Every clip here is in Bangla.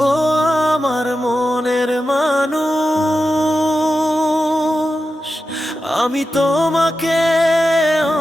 ও আমার মনের আমি তোমাকে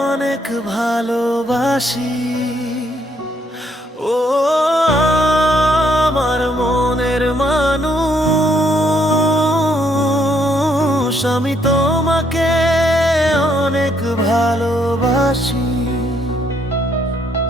অনেক ভালোবাসি। ও আমার মনের মানুষ আমি তোমাকে অনেক ভালোবাসি।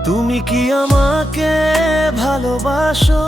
তুমি কি আমাকে ভালোবাসো?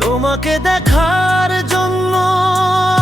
তোমাকে দেখার জন্য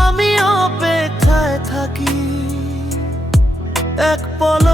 আমি অপেক্ষায় থাকি। এক পলক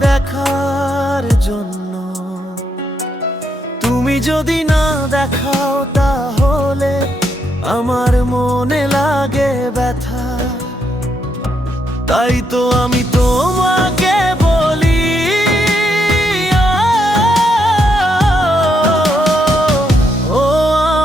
দেখার জন্য। তুমি যদি না দেখাও তাহলে আমার মনে লাগে ব্যথা। তাই তো আমি তোমাকে বলি ও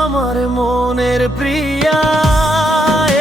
আমার মনের প্রিয়া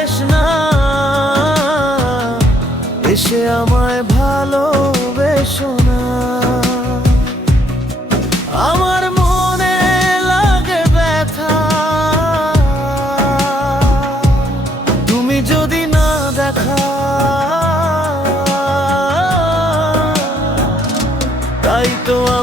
এস না। এসে আমায় ভালোবেসো।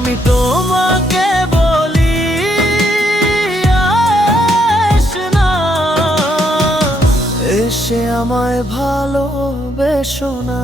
আমি তোমাকে বলি না। এসে আমায় ভালোবেসো না।